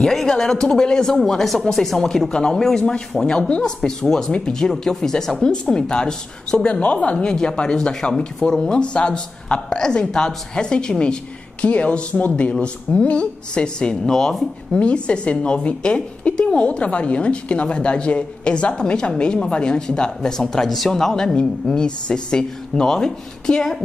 E aí galera, tudo beleza? O Anderson Conceição aqui do canal Meu Smartphone. Algumas pessoas me pediram que eu fizesse alguns comentários sobre a nova linha de aparelhos da Xiaomi que foram lançados, apresentados recentemente, que é os modelos Mi CC9, Mi CC9e e tem uma outra variante que na verdade é exatamente a mesma variante da versão tradicional, né, Mi, Mi CC9, que é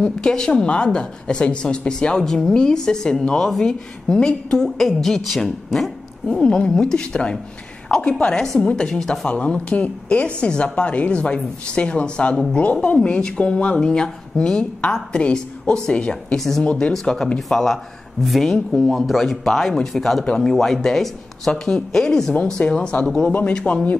que é chamada essa edição especial de Mi CC9 Meitu Edition, né? Um nome muito estranho. Ao que parece, muita gente está falando que esses aparelhos vai ser lançado globalmente com uma linha Mi A3, ou seja, esses modelos que eu acabei de falar vêm com o Android Pie modificado pela MIUI 10, só que eles vão ser lançados globalmente com, a Mi,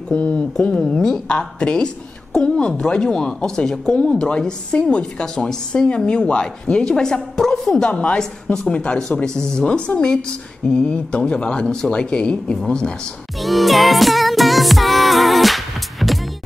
com, com o Mi A3 com o Android One, ou seja, com o Android sem modificações, sem a MIUI. E a gente vai se aprofundar mais nos comentários sobre esses lançamentos. E então já vai largando seu like aí e vamos nessa.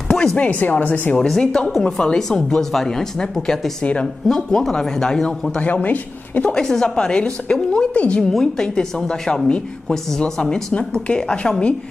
Pois bem, senhoras e senhores, então, como eu falei, são duas variantes, né? Porque a terceira não conta, na verdade, não conta realmente. Então, esses aparelhos, eu não entendi muito a intenção da Xiaomi com esses lançamentos, né? Porque a Xiaomi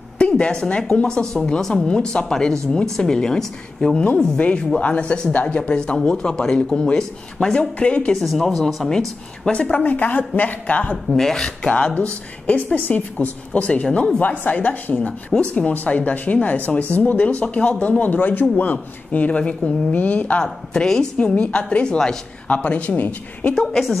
tem dessa, né? Como a Samsung lança muitos aparelhos muito semelhantes, eu não vejo a necessidade de apresentar um outro aparelho como esse, mas eu creio que esses novos lançamentos vai ser para mercado, mercados específicos, ou seja, não vai sair da China. Os que vão sair da China são esses modelos, só que rodando o Android One, e ele vai vir com o Mi A3 e o Mi A3 Lite, aparentemente. Então, esses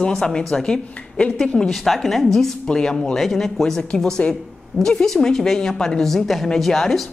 lançamentos aqui, ele tem como destaque, né, display AMOLED, né, coisa que você dificilmente vê em aparelhos intermediários.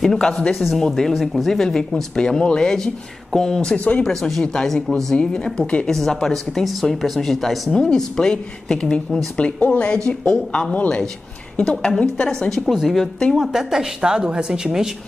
E no caso desses modelos, inclusive, ele vem com display AMOLED, com sensor de impressões digitais, inclusive, né? Porque esses aparelhos que têm sensor de impressões digitais no display tem que vir com display OLED ou AMOLED. Então é muito interessante, inclusive, eu tenho até testado recentemente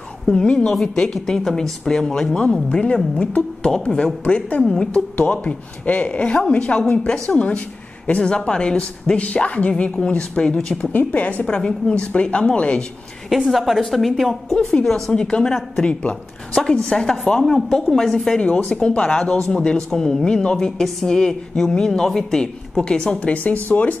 o Mi 9T, que tem também display AMOLED, mano, o brilho é muito top, velho. O preto é muito top. É, é realmente algo impressionante esses aparelhos deixar de vir com um display do tipo IPS para vir com um display AMOLED. Esses aparelhos também têm uma configuração de câmera tripla, só que de certa forma é um pouco mais inferior se comparado aos modelos como o Mi 9 SE e o Mi 9T, porque são três sensores,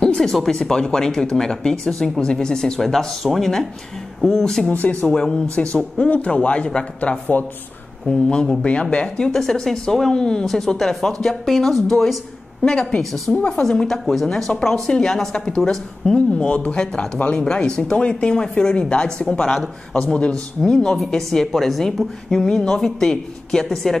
um sensor principal de 48 megapixels, inclusive esse sensor é da Sony, né? O segundo sensor é um sensor ultra wide para capturar fotos com um ângulo bem aberto e o terceiro sensor é um sensor telefoto de apenas 2 megapixels. Não vai fazer muita coisa, né? Só para auxiliar nas capturas no modo retrato. Vai lembrar isso. Então ele tem uma inferioridade se comparado aos modelos Mi 9 SE, por exemplo, e o Mi 9T, que a terceira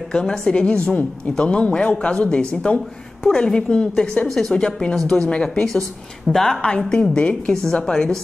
câmera seria de zoom. Então não é o caso desse. Então por ele vir com um terceiro sensor de apenas 2 megapixels, dá a entender que esses aparelhos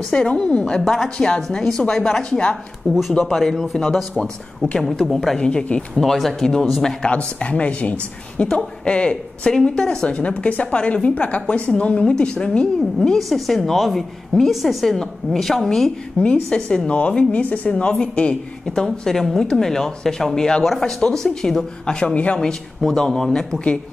serão é, barateados, né? Isso vai baratear o custo do aparelho no final das contas, o que é muito bom para gente aqui, nós aqui dos mercados emergentes. Então, é, seria muito interessante, né? Porque esse aparelho vir para cá com esse nome muito estranho, Mi, Mi CC9, Mi CC9, Mi, Xiaomi Mi CC9, Mi CC9e. Então, seria muito melhor se a Xiaomi, agora faz todo sentido a Xiaomi realmente mudar o nome, né? Porque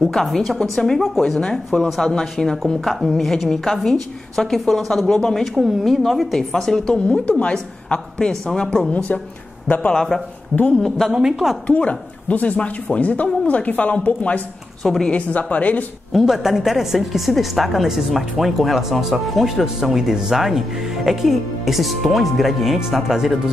o K20 aconteceu a mesma coisa, né? Foi lançado na China como Redmi K20, só que foi lançado globalmente como Mi 9T. Facilitou muito mais a compreensão e a pronúncia da palavra, do, da nomenclatura dos smartphones. Então vamos aqui falar um pouco mais sobre esses aparelhos. Um detalhe interessante que se destaca nesse smartphone com relação à sua construção e design é que esses tons gradientes na traseira dos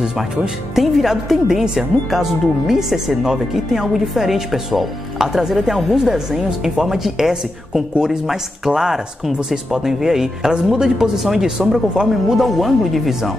smartphones têm virado tendência. No caso do Mi CC9 aqui tem algo diferente, pessoal. A traseira tem alguns desenhos em forma de S, com cores mais claras, como vocês podem ver aí. Elas mudam de posição e de sombra conforme muda o ângulo de visão.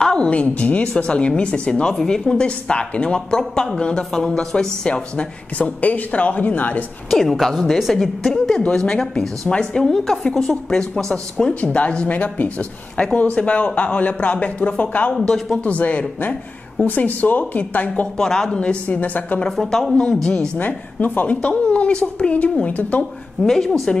Além disso, essa linha Mi CC9 vem com destaque, né? uma propaganda falando das suas selfies, né? que são extraordinárias, que no caso desse é de 32 megapixels, mas eu nunca fico surpreso com essas quantidades de megapixels. Aí quando você vai olhar para a abertura focal 2.0, né? O sensor que está incorporado nesse, nessa câmera frontal não diz, né? Não fala. Então não me surpreende muito. Então, mesmo sendo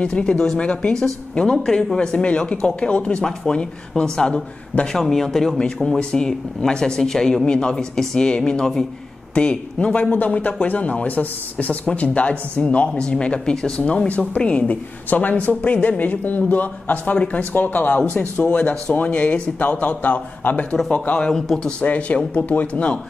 de 32 megapixels, eu não creio que vai ser melhor que qualquer outro smartphone lançado da Xiaomi anteriormente, como esse mais recente aí, o Mi 9 SE, Mi 9 ter, não vai mudar muita coisa não. Essas, essas quantidades enormes de megapixels não me surpreendem. Só vai me surpreender mesmo quando as fabricantes colocam lá, o sensor é da Sony, é esse tal, tal, tal. A abertura focal é 1.7, é 1.8, não.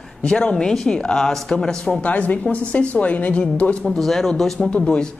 Geralmente as câmeras frontais vêm com esse sensor aí, né, de 2.0 ou 2.2,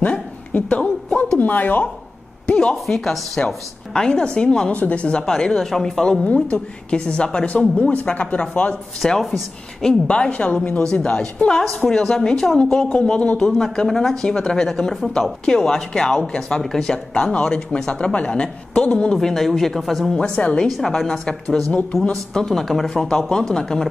né? Então, quanto maior pior fica as selfies. Ainda assim, no anúncio desses aparelhos, a Xiaomi falou muito que esses aparelhos são bons para capturar selfies em baixa luminosidade. Mas, curiosamente, ela não colocou o modo noturno na câmera nativa através da câmera frontal, que eu acho que é algo que as fabricantes já tá na hora de começar a trabalhar, né? Todo mundo vendo aí o Gcam fazendo um excelente trabalho nas capturas noturnas, tanto na câmera frontal quanto na câmera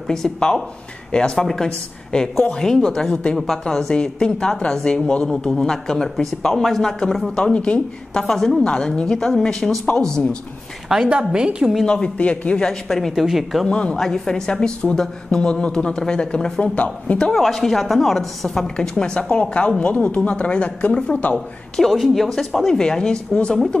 principal é, as fabricantes é, correndo atrás do tempo para trazer, tentar trazer o modo noturno na câmera principal, mas na câmera frontal ninguém está fazendo nada, ninguém está mexendo os pauzinhos. Ainda bem que o Mi 9T aqui eu já experimentei o Gcam, mano, a diferença é absurda no modo noturno através da câmera frontal. Então eu acho que já está na hora dessas fabricantes começar a colocar o modo noturno através da câmera frontal, que hoje em dia vocês podem ver, a gente usa muito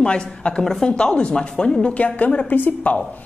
mais a câmera frontal do smartphone do que a câmera principal.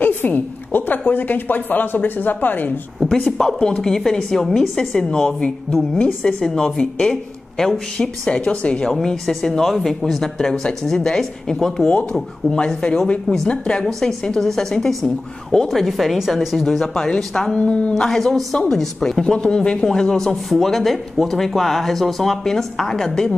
Enfim, outra coisa que a gente pode falar sobre esses aparelhos. O principal ponto que diferencia o Mi CC9 do Mi CC9e é o chipset, ou seja, o Mi CC9 vem com o Snapdragon 710, enquanto o outro, o mais inferior, vem com o Snapdragon 665. Outra diferença nesses dois aparelhos está na resolução do display. Enquanto um vem com resolução Full HD, o outro vem com a resolução apenas HD+.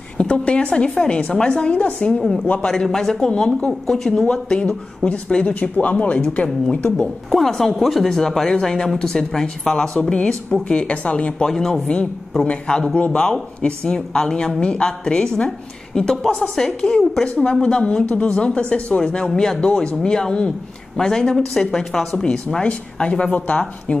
Então tem essa diferença, mas ainda assim o, o aparelho mais econômico continua tendo o display do tipo AMOLED, o que é muito bom. Com relação ao custo desses aparelhos, ainda é muito cedo para a gente falar sobre isso, porque essa linha pode não vir para o mercado global e sim a linha Mi A3, né? Então possa ser que o preço não vai mudar muito dos antecessores, né? O Mi A2, o Mi A1, mas ainda é muito cedo para a gente falar sobre isso. Mas a gente vai voltar em um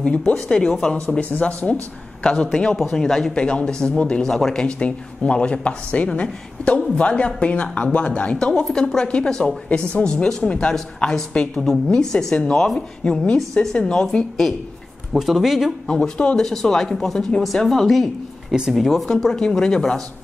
vídeo posterior falando sobre esses assuntos, caso tenha a oportunidade de pegar um desses modelos, agora que a gente tem uma loja parceira, né? Então vale a pena aguardar. Então vou ficando por aqui, pessoal. Esses são os meus comentários a respeito do Mi CC9 e o Mi CC9e. Gostou do vídeo? Não gostou? Deixa seu like, é importante que você avalie esse vídeo. Eu vou ficando por aqui, um grande abraço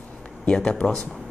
e até a próxima.